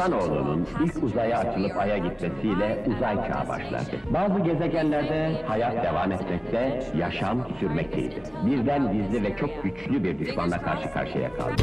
İnsanoğlunun ilk uzaya açılıp Ay'a gitmesiyle uzay çağı başladı. Bazı gezegenlerde hayat devam etmekte, yaşam sürmekteydi. Birden gizli ve çok güçlü bir düşmanla karşı karşıya kaldı.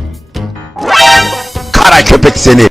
Kara köpek seni.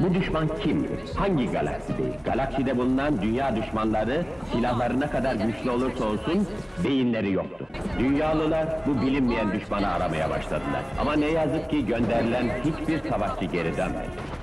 Bu düşman kimdir? Hangi galaksideyiz? Galakside bulunan dünya düşmanları silahları ne kadar güçlü olursa olsun beyinleri yoktu. Dünyalılar bu bilinmeyen düşmanı aramaya başladılar. Ama ne yazık ki gönderilen hiçbir savaşçı geri dönmedi.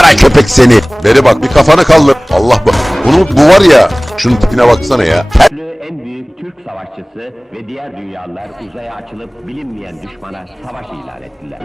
Kara köpek seni. Beri bak bir kafanı kaldır. Allah bak. Bunu bu var ya. Şunun tipine baksana ya. En büyük Türk savaşçısı ve diğer dünyalılar uzaya açılıp bilinmeyen düşmana savaş ilan ettiler.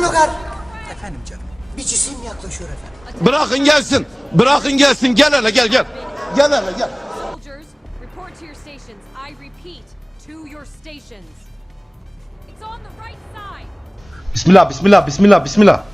Anogar. Efendim canım. Bir cisim yaklaşıyor efendim. Bırakın gelsin. Bırakın gelsin. Gel hele gel gel. Gel hele gel. Soldiers, report to your stations. I repeat, to your stations. It's on the right side. Bismillah, bismillah, bismillah, bismillah.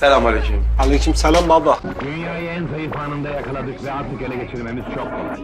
Selamünaleyküm. Aleyküm selam baba. Dünyayı en zayıf anında yakaladık ve artık ele geçirmemiz çok kolay.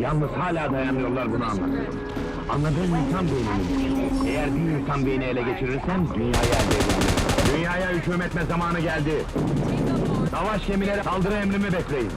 Yalnız hala dayanıyorlar bunu anlamıyorum. Anladığın insan beynini. Eğer bir insan beyni ele geçirirsen dünyayı elde edebilirsin. Dünyaya hüküm etme zamanı geldi. Savaş gemileri saldırı emrimi bekleyin.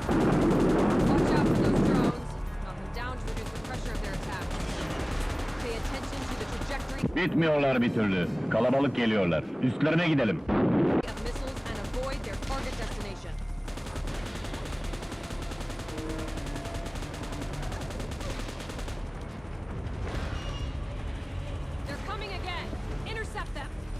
Bitmiyorlar bir türlü. Kalabalık geliyorlar. Üstlerine gidelim.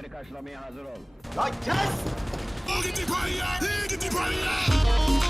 Gelenleri karşılamaya hazır ol. Lan kes. Station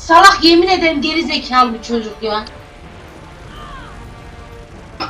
Salak yemin ederim geri zekalı bir çocuk ya.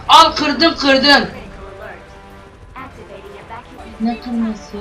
Al kırdım kırdım. Ne kırması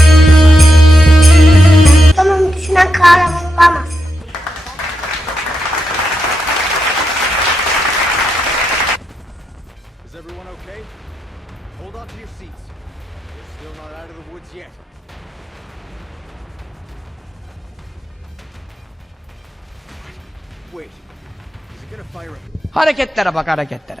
Hareketlere bak hareketlere.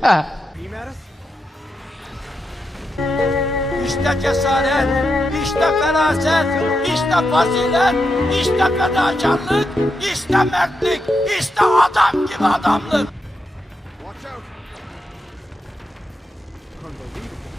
Ha. İşte cesaret, işte feraset, işte fazilet, işte fedakarlık, işte mertlik, işte adam gibi adamlık. Watch out! Unbelievable.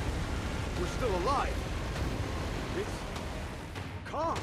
We're still alive. It's calm.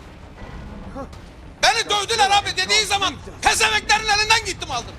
Beni dövdüler abi dediği zaman pezemeklerin elinden gittim aldım.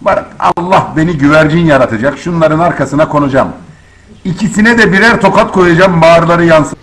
Bak Allah beni güvercin yaratacak. Şunların arkasına konacağım. İkisine de birer tokat koyacağım. Bağırları yansın.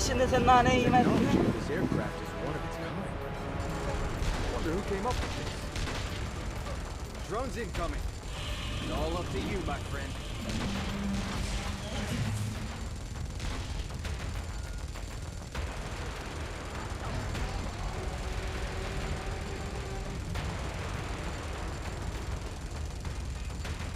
Yemedin. This aircraft is one of its kind. Wonder who came up with this. Drones incoming. It's all up to you, my friend.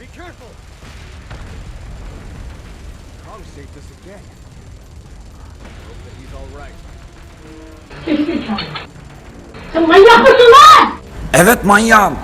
Be careful! Kong saved us again. Sen manyak mısın lan? Evet manyağım.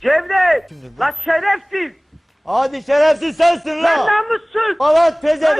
Cevdet! La şerefsiz! Hadi şerefsiz sensin la! Sen namussuz! Allah teze!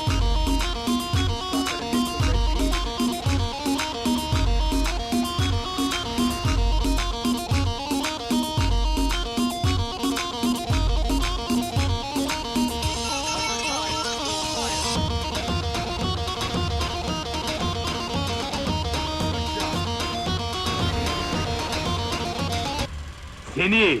Seni,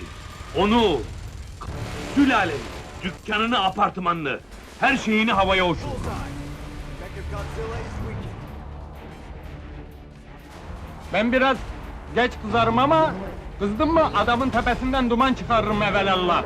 onu, sülaleni, dükkanını, apartmanını, her şeyini havaya uçur. Ben biraz geç kızarım ama kızdım mı adamın tepesinden duman çıkarırım evelallah.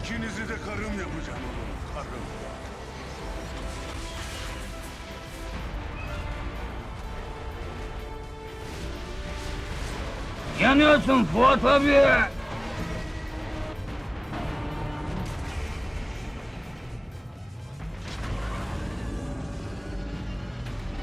İkinizi de karım yapacağım oğlum. Yanıyorsun Fuat abi.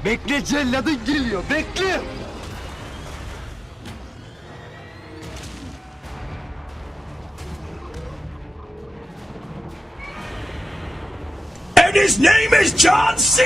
Bekle celladın geliyor. Bekle. His name is John C.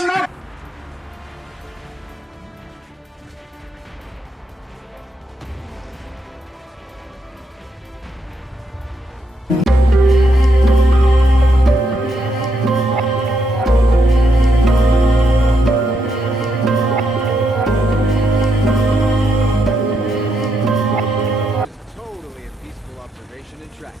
observation and tracking.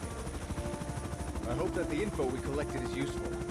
I hope that the info we collected is useful.